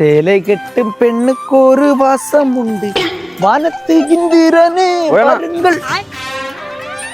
சேலை கெட்டும் பெண்ணுக்கு ஒரு வாசம் உண்டு. வானத்து இந்திரனே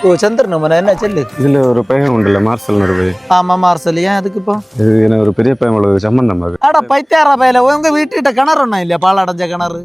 ஓ சந்திரன் நம்ம என்ன செல்லு? இதுல ஒரு பையன் உண்டுல்ல மார்சல் பையன் ஆமா மார்சல். ஏன் அதுக்கு இப்போ? இது எனக்கு ஒரு பெரிய பையன் உள்ளது சம்பந்தம் அது? அட பைத்தியாரா பையல. உங்க வீட்டுக்கிட்ட கிணறு ஒண்ணும் இல்லையா? பால் அடைஞ்ச கிணறு?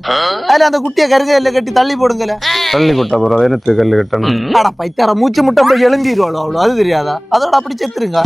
அதுல அந்த குட்டியை கருங்கையில கட்டி தள்ளி போடுங்கல தள்ளி கொட்டா போறோம் அதே நேரத்துக்கு கல்லு கட்டணும்? அட பைத்தியாரா மூச்சு முட்டம் போய் எழும்பிடுவாளோ அவ்வளோ அது தெரியாதா? அதோட அப்படி செத்துருங்க.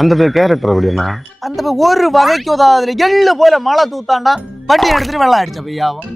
அந்த பேர் கேரக்டர் அப்படின்னா அந்த ஒரு வகைக்கு உதாவதுல எள்ளு போல மழை தூத்தாண்டா வண்டி எடுத்துட்டு வெள்ளம் அடிச்ச பையாவும்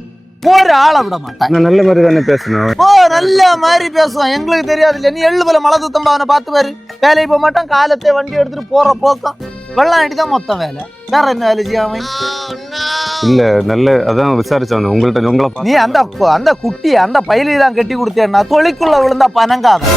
ஒரு ஆளை விட மாட்டான். நான் நல்ல மாதிரி தானே பேசணும். ஓ நல்ல மாதிரி பேசுவான். எங்களுக்கு தெரியாது இல்ல நீ எள்ளு போல மழை தூத்தம்பா அவனை பார்த்து பாரு. வேலைக்கு போக மாட்டான் காலத்தை வண்டி எடுத்துட்டு போற போக்கம். வெள்ளம் அடி தான் மொத்தம் வேலை. வேற என்ன வேலை செய்யாம இல்ல நல்ல அதான் விசாரிச்சவன. உங்கள்ட்ட உங்களை நீ அந்த அந்த குட்டியை அந்த பயிலை தான் கட்டி கொடுத்தேன்னா தொழிக்குள்ள விழுந்தா பனங்காத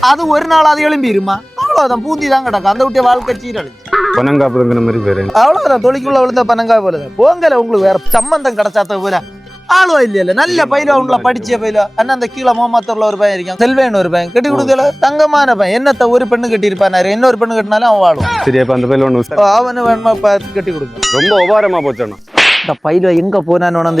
அது ஒரு நாள் அது எழும்பிருமா? அவ்வளவுதான் பூந்தி தான் கிடக்கும் அந்த குட்டிய வாழ்க்கை சீரழிச்சு பனங்காப்புங்கிற மாதிரி பேரு அவ்வளவுதான் தொழிக்குள்ள விழுந்த பனங்காய் போல. போங்கல உங்களுக்கு வேற சம்பந்தம் கிடைச்சாத்த போல. ஆளுவா இல்லையில நல்ல பயில உங்களை படிச்ச பயில அண்ணா அந்த கீழே மோமாத்தூர்ல ஒரு பையன் இருக்கான் செல்வேன் ஒரு பையன் கட்டி கொடுக்கல தங்கமான பையன் என்னத்த ஒரு பெண்ணு கட்டியிருப்பாரு இன்னொரு பெண்ணு கட்டினாலும் அவன் வாழுவான் சரி அப்ப அந்த ஒன்று அப்ப அவனு வேணுமா பார்த்து கட்டி கொடுங்க ரொம்ப உபாரமா போச்சோண்ணா. இந்த பயில எங்க போனான்னு உனக்கு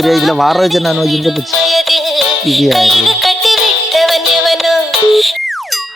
தெரியாது இதுல வாரஜன் நான் எங்க போச்சு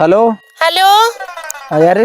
ஹலோ ஹலோ ஆ, யாரு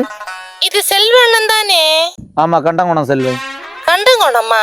இது செல்வண்ணன் தானே ஆமா கண்டங்குணம் செல்வன் கண்டங்கோணம்மா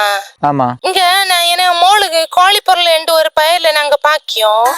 ஆமா இங்க நான் என்ன மோளுக்கு கோழிப்பொருள் என்று ஒரு பயில நாங்க பாக்கியோம்.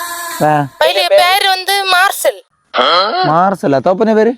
பயில பேர் வந்து மார்சல். மார்சலா? தோப்பன பேரு?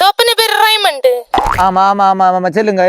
தோப்பன பேர் ரைமண்ட். ஆமா ஆமா ஆமா ஆமா சொல்லுங்க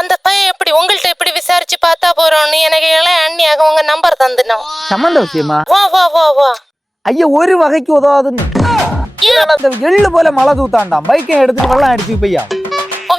அந்த பையன் எப்படி உங்கள்ட்ட எப்படி விசாரிச்சு பார்த்தா போறோம்னு எனக்கு இளைய அண்ணியாக உங்க நம்பர் தந்துனோம் சம்பந்த விஷயமா? வா வா வா வா. ஐயா ஒரு வகைக்கு உதவாதுன்னு. எள்ளு போல மழை தூத்தாண்டாம் பைக்கை எடுத்துட்டு வெள்ளம் அடிச்சு பையா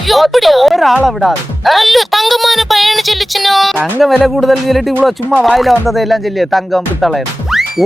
ஐயோ அப்படியா ஒரு ஆளை விடாது நல்ல தங்கமான பையன்னு சொல்லிச்சுனோ தங்கம் விலை கூடுதல் சொல்லிட்டு இவ்வளவு சும்மா வாயில வந்ததை எல்லாம் சொல்லி தங்கம் பித்தளை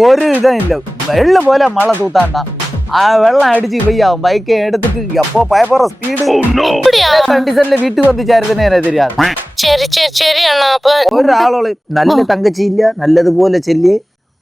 ஒரு இதும் இல்ல எள்ளு போல மழை தூத்தாண்டாம் ஆ, வெள்ளம் அடிச்சு பையா அவன் பைக்கை எடுத்துட்டு எப்போ பயப்படுற ஸ்பீடு அப்படியா கண்டிஷன்ல வீட்டுக்கு வந்து சேருதுன்னு எனக்கு தெரியாது சரி சரி சரி அண்ணா அப்ப ஒரு ஆளோட நல்ல தங்கச்சி இல்லையா நல்லது போல சொல்லி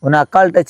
உன் அக்காள்கிட்ட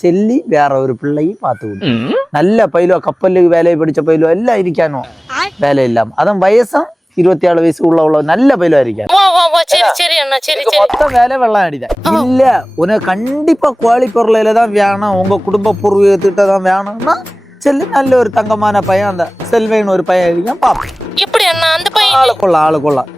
வா வா சரி சரி அண்ணா சரி சரி. மொத்தம் வேலை வெள்ளம் அடிதான் இல்ல உனக்கு கண்டிப்பா கோழி பொருளையில தான் வேணும். உங்க குடும்ப பூர்வீகத்திட்ட தான் வேணும்னா செல்லு நல்ல ஒரு தங்கமான பையன் அந்த செல்வைன்னு ஒரு பையன் இருக்கான் பாப்போம். இப்படி அண்ணா அந்த பையன் ஆளு கொள்ளலாம் ஆளு கொள்ளலாம்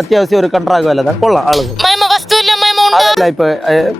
அத்தியாவசியம் ஒரு கன்றாக வேலை தான். கொள்ளலாம் ஆளு கொள்ளலாம். மயம வஸ்து இல்ல மயம உண்டா? இல்ல இப்ப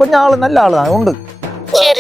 கொஞ்சம் ஆளு நல்ல ஆளு தான் உண்டு.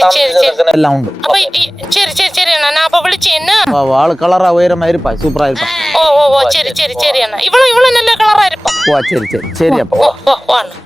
சரி சரி எல்லாம் உண்டு. அப்ப இ- சரி சரி சரி அண்ணா. நான் அப்ப விളിச்சேன் என்ன? வா, வா, ஆளு கலரா உயரமா இருப்பா சூப்பரா இருப்பா. ஓ ஓ ஓ சரி சரி. சரி அண்ணா. இவ்வளவு இவ்வளவு நல்ல கலரா இருப்பான் வா சரி சரி. சரி அப்பா. ஓ ஓ வா அண்ணா.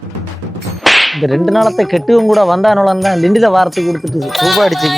இந்த ரெண்டு நாளத்தை கெட்டுவும் கூட வந்தானோலாம் தான் லிண்டில வார்த்தை கொடுத்துட்டு ரூபா அடிச்சு.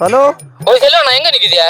ஹலோ? ஓ செல்வா நான் எங்க நிக்குதியா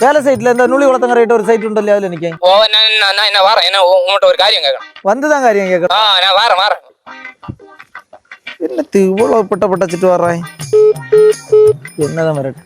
வேலை சைட்ல இந்த நூலி குளத்தங்க ரைட் ஒரு சைட் உண்டு இல்லையா அதுல நிக்க ஓ நான் நான் நான் என்ன வரேன். என்ன உ- உன்கிட்ட ஒரு காரியம் கேட்கணும். வந்துதான் காரியம் கேட்கறேன் ஆ நான் வரேன் வரேன். என்னத்து இவ்வளவு பட்ட பட்டச்சிட்டு வர்றான் என்னதான்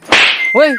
ஓய்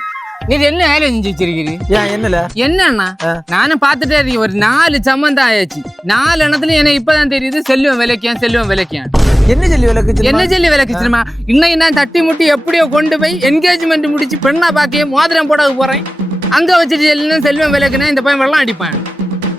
நீ என்ன வேலை செஞ்சு வச்சிருக்கீங்க ஏன் என்னல? என்னண்ணா. நானும் பார்த்துட்டே இருக்கேன். ஒரு நாலு சம்மந்தம் ஆயாச்சு. நாலு இடத்துல எனக்கு இப்பதான் தெரியுது. செல்வம் விலைக்கான் செல்வம் விலைக்கான் என்ன சொல்லி விளக்கு என்ன சொல்லி விலைக்கு தெரியுமா இன்னைக்கு நான் தட்டி முட்டி எப்படியோ கொண்டு போய் என்கேஜ்மெண்ட் முடிச்சு பெண்ணா பாக்க மோதிரம் போட போறேன். அங்க வச்சுட்டு செல்லுனா செல்வம் விலைக்குனா இந்த பையன் வெள்ளம் அடிப்பான்.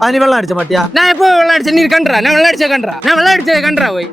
நீ வெள்ளம் அடிச்ச மாட்டியா? நான் எப்போ வெள்ளம் அடிச்சேன் நீ கன்றா. நான் வெள்ளம் அடிச்ச கன்றா. நான் வெள்ளம் அடிச்ச கன்றா போய்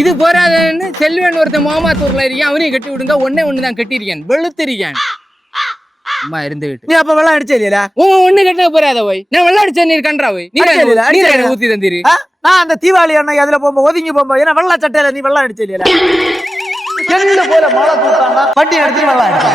இது போறாதுன்னு செல்வன் ஒருத்தன் மோமாத்தூர்ல இருக்கேன். அவனையும் கட்டி விடுங்க. ஒன்னே ஒண்ணு தான் கட்டியிருக்கேன். வெளுத்திருக்கேன். அம்மா இருந்துகிட்டு நீ அப்ப வெள்ளம் அடிச்சே இல்லையா? உன் ஒண்ணு கட்டின போறாத போய் நான் வெள்ள அடிச்ச நீர் கன்றா போய் அடிச்சே அடிச்சே நீர். ஊத்தி தந்திரு? நான் அந்த தீபாவளி அன்னைக்கு அதுல போகும்போது ஒதுங்கி போகும்போது ஏன்னா வெள்ள சட்டையில நீ வெள்ளம் அடிச்சே இல்லையா? போல மழை தூத்தாண்டா வண்டி அடிச்சு வெள்ளம் அடிச்சா.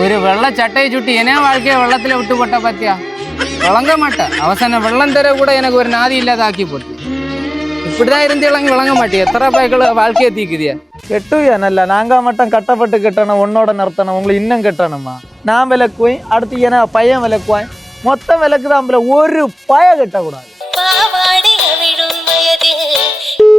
ஒரு வெள்ள சட்டையை சுட்டி என்ன வாழ்க்கைய வெள்ளத்துல விட்டு போட்ட பாத்தியா விளங்க மாட்டேன் அவசன வெள்ளம் தர கூட எனக்கு ஒரு நாதி இல்லாத ஆக்கி போட்டு இப்படிதான் இருந்து இளங்கி விளங்க மாட்டேன் எத்தனை பேக்கள வாழ்க்கையை தீக்குதியா கெட்டுவியா நல்ல நாங்க மட்டும் கட்டப்பட்டு கட்டணும் உன்னோட நிறுத்தணும் உங்களை இன்னும் கட்டணுமா நான் விளக்குவேன் அடுத்து ஏன்னா பையன் விளக்குவேன் மொத்தம் விளக்கு தான் ஒரு பய கட்டக்கூடாது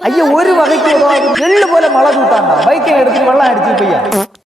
ஐயா ஒரு வகைக்கு எள்ளு போல மழை தூத்தாண்டா பைக்கை எடுத்து வெள்ளம் அடிச்சு பையா